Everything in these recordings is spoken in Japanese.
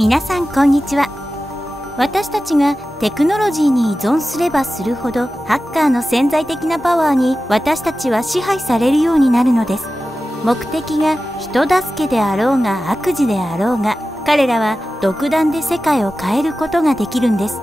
皆さんこんにちは。私たちがテクノロジーに依存すればするほどハッカーの潜在的なパワーに私たちは支配されるようになるのです。目的が人助けであろうが悪事であろうが彼らは独断で世界を変えることができるんです。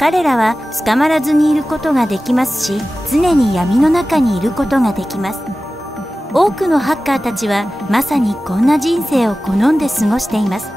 彼らは捕まらずにいることができますし常に闇の中にいることができます。多くのハッカーたちはまさにこんな人生を好んで過ごしています。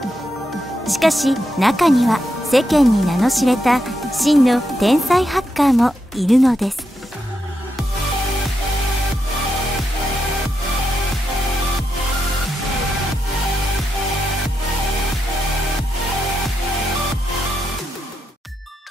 しかし中には世間に名の知れた真の天才ハッカーもいるのです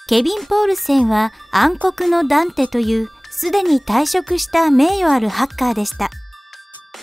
ケビン・ポールセンは暗黒のダンテというすでに退職した名誉あるハッカーでした。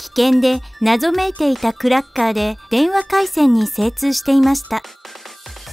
危険で謎めいていたクラッカーで電話回線に精通していました。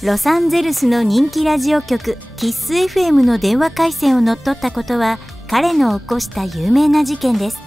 ロサンゼルスの人気ラジオ局キッス FM の電話回線を乗っ取ったことは彼の起こした有名な事件です。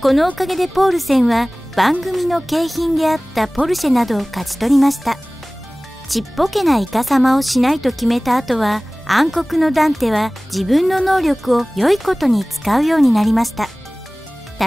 このおかげでポールセンは番組の景品であったポルシェなどを勝ち取りました。ちっぽけなイカ様をしないと決めた後は暗黒のダンテは自分の能力を良いことに使うようになりました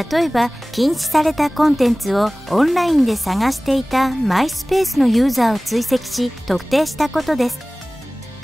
例えば禁止されたコンテンツをオンラインで探していたマイスペースのユーザーを追跡し特定したことです。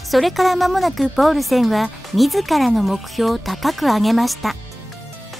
それから間もなくポールセンは自らの目標を高く上げました。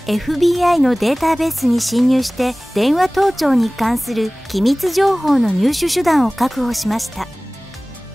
FBI のデータベースに侵入して電話盗聴に関する機密情報の入手手段を確保しました。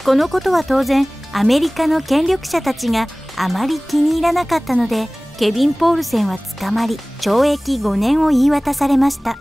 このことは当然アメリカの権力者たちがあまり気に入らなかったのでケビン・ポールセンは捕まり懲役5年を言い渡されました。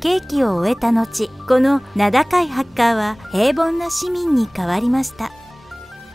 刑期を終えた後この名高いハッカーは平凡な市民に変わりました。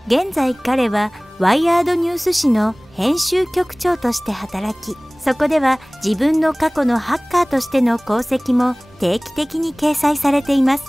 現在彼はワイヤードニュース誌の編集局長として働きそこでは自分の過去のハッカーとしての功績も定期的に掲載されています。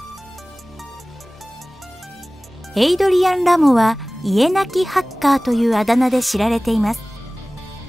エイドリアン・ラモは家なきハッカーというあだ名で知られています。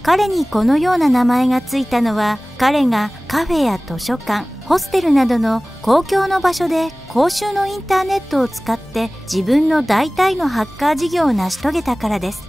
彼にこのような名前がついたのは彼がカフェや図書館、ホステルなどの公共の場所で公衆のインターネットを使って自分の大体のハッカー事業を成し遂げたからです。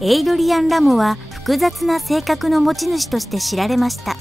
エイドリアン・ラモは複雑な性格の持ち主として知られました。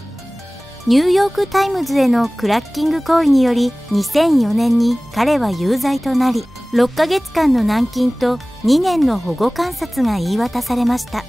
ニューヨーク・タイムズへのクラッキング行為により2004年に彼は有罪となり6ヶ月間の軟禁と2年の保護観察が言い渡されました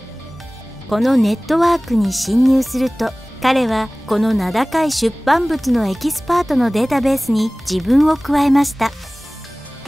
このネットワークに侵入すると彼はこの名高い出版物のエキスパートのデータベースに自分を加えました。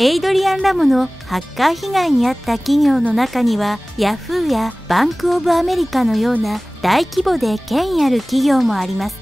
エイドリアン・ラモのハッカー被害に遭った企業の中にはヤフーやバンク・オブ・アメリカのような大規模で権威ある企業もあります。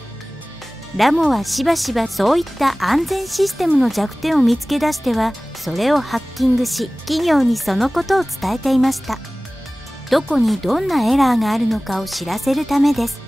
ラモはしばしばそういった安全システムの弱点を見つけ出してはそれをハッキングし企業にそのことを伝えていました。どこにどんなエラーがあるのかを知らせるためです。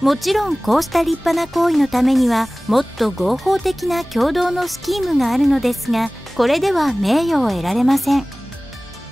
もちろんこうした立派な行為のためにはもっと合法的な共同のスキームがあるのですがこれでは名誉を得られません。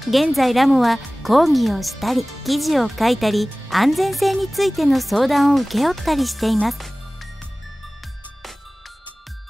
現在ラモは講義をしたり記事を書いたり安全性についての相談を請け負ったりしています。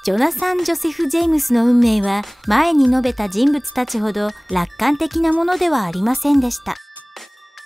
ジョナサン・ジョセフ・ジェームスの運命は前に述べた人物たちほど楽観的なものではありませんでした。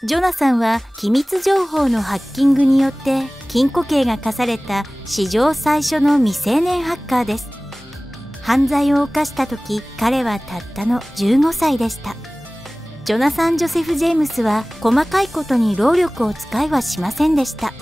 ジョナサンは機密情報のハッキングによって禁錮刑が課された史上最初の未成年ハッカーです。犯罪を犯した時彼はたったの15歳でした。ジョナサン・ジョセフ・ジェームスは細かいことに労力を使いはしませんでした。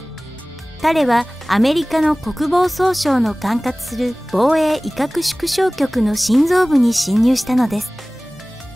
彼はアメリカの国防総省の管轄する防衛威嚇縮小局の心臓部に侵入したのです。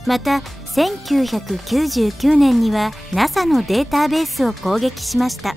また、1999年には NASA のデータベースを攻撃しました。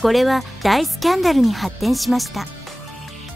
これは大スキャンダルに発展しました。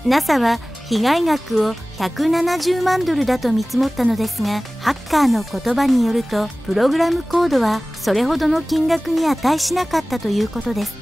NASA は被害額を170万ドルだと見積もったのですが、ハッカーの言葉によると、プログラムコードはそれほどの金額に値しなかったということです。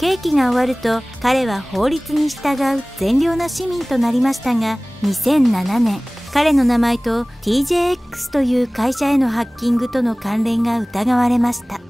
刑期が終わると彼は法律に従う善良な市民となりましたが2007年彼の名前と TJX という会社へのハッキングとの関連が疑われました。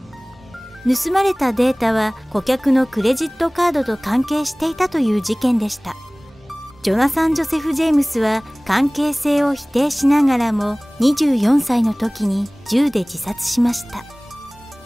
盗まれたデータは顧客のクレジットカードと関係していたという事件でした。ジョナサン・ジョセフ・ジェームスは関係性を否定しながらも24歳の時に銃で自殺しました。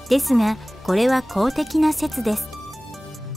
ですがこれは公的な説です。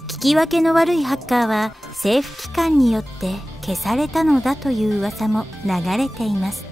聞き分けの悪いハッカーは政府機関によって消されたのだという噂も流れています。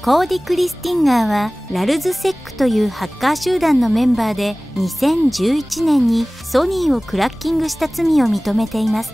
コーディ・クリスティンガーはラルズ・セックというハッカー集団のメンバーで2011年にソニーをクラッキングした罪を認めています。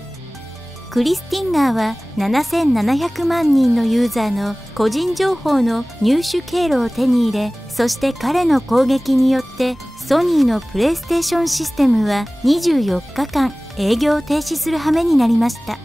クリスティンガーは7700万人のユーザーの個人情報の入手経路を手に入れそして彼の攻撃によってソニーのプレイステーションシステムは24日間営業を停止する羽目になりました。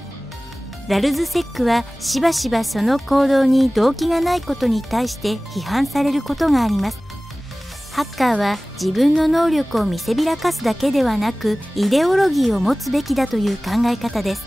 ラルズセックはしばしばその行動に動機がないことに対して批判されることがあります。ハッカーは自分の能力を見せびらかすだけではなくイデオロギーを持つべきだという考え方です。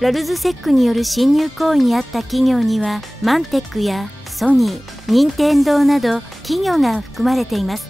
ラルズセックによる侵入行為にあった企業にはマンテックやソニー、任天堂など企業が含まれています。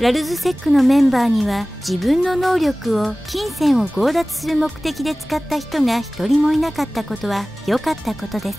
ラルズセックのメンバーには自分の能力を金銭を強奪する目的で使った人が一人もいなかったことは良かったことです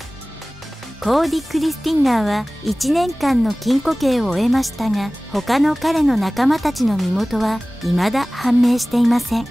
コーディ・クリスティンガーは1年間の禁錮刑を終えましたが他の彼の仲間たちの身元は未だ判明していません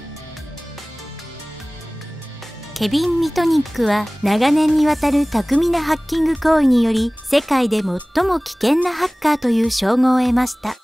ケビン・ミトニックは長年にわたる巧みなハッキング行為により世界で最も危険なハッカーという称号を得ました。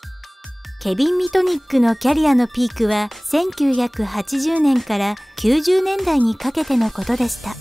ケビン・ミトニックのキャリアのピークは1980年から90年代にかけてのことでした。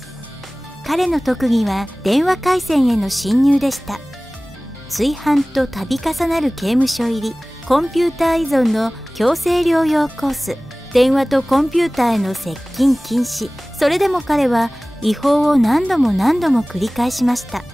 彼の特技は電話回線への侵入でした。追犯と度重なる刑務所入り、コンピューター依存の強制療養コース、電話とコンピューターへの接近禁止それでも彼は違法を何度も何度も繰り返しました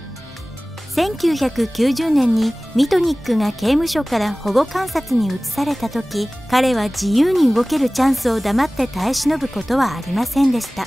1990年にミトニックが刑務所から保護観察に移された時彼は自由に動けるチャンスを黙って耐え忍ぶことはありませんでした。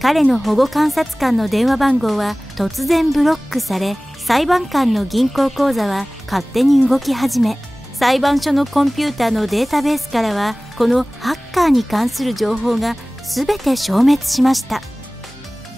彼の保護観察官の電話番号は突然ブロックされ裁判官の銀行口座は勝手に動き始め裁判所のコンピューターのデータベースからはこのハッカーに関する情報が全て消滅しました。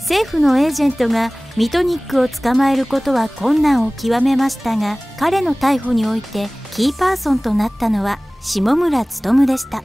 政府のエージェントがミトニックを捕まえることは困難を極めましたが彼の逮捕においてキーパーソンとなったのは下村勉でした。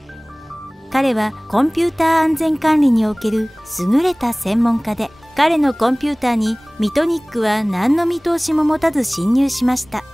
彼はコンピューター安全管理における優れた専門家で彼のコンピューターにミトニックは何の見通しも持たず侵入しました。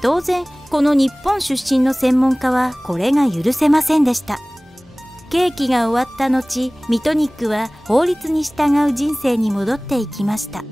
当然この日本出身の専門家はこれが許せませんでした。刑期が終わった後ミトニックは法律に従う人生に戻っていきました。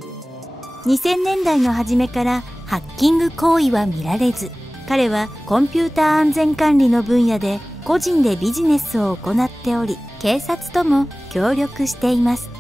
2000年代の初めからハッキング行為は見られず彼はコンピューター安全管理の分野で個人でビジネスを行っており警察とも協力しています。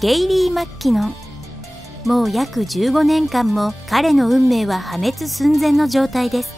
ゲイリー・マッキノン。もう約15年間も彼の運命は破滅寸前の状態です。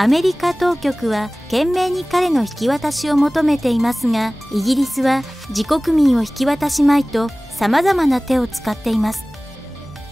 アメリカ当局は懸命に彼の引き渡しを求めていますが、イギリスは自国民を引き渡しまいと様々な手を使っています。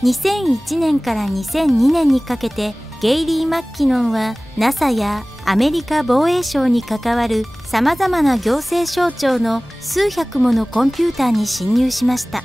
2001年から2002年にかけてゲイリー・マッキノンは NASA やアメリカ防衛省に関わる様々な行政省庁の数百ものコンピューターに侵入しました。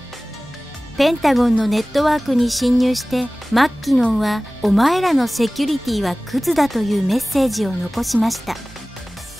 ペンタゴンのネットワークに侵入してマッキノンはお前らのセキュリティはクズだというメッセージを残しました。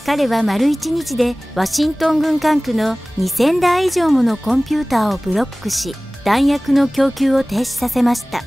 彼は丸1日でワシントン軍管区の2000台以上ものコンピューターをブロックし弾薬の供給を停止させました。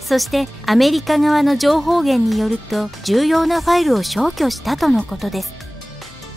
そしてアメリカ側の情報源によると重要なファイルを消去したとのことです。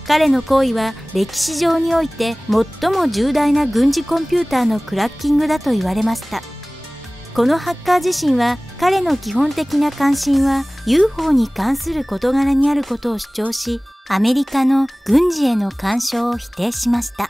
彼の行為は歴史上において最も重大な軍事コンピューターのクラッキングだと言われました。このハッカー自身は彼の基本的な関心は UFO に関する事柄にあることを主張しアメリカの軍事への干渉を否定しました。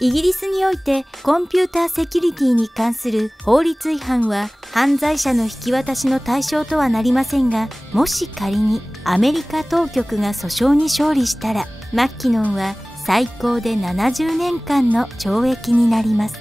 イギリスにおいてコンピューターセキュリティに関する法律違反は犯罪者の引き渡しの対象とはなりませんがもし仮にアメリカ当局が訴訟に勝利したらマッキノンは最高で70年間の懲役になります。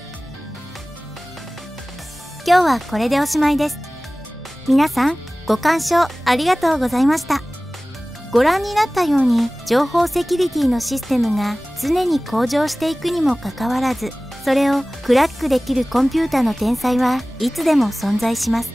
今日はこれでおしまいです。皆さんご鑑賞ありがとうございました。ご覧になったように情報セキュリティのシステムが常に向上していくにもかかわらず、それをクラックできるコンピュータの天才はいつでも存在します。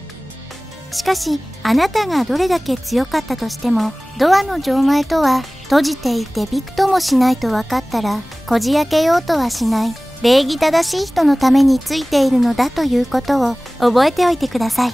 しかし、あなたがどれだけ強かったとしても、ドアの錠前とは閉じていてびくともしないと分かったら、こじ開けようとはしない、礼儀正しい人のためについているのだということを覚えておいてください。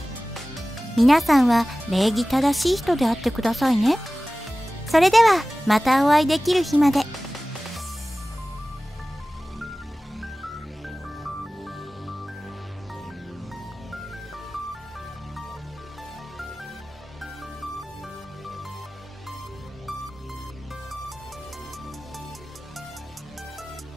皆さんは礼儀正しい人であってくださいね。それではまたお会いできる日まで。